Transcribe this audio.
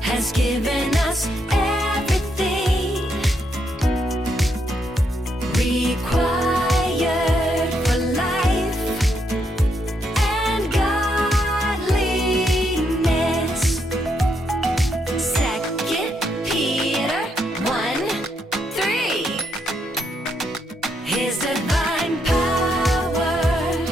Has given us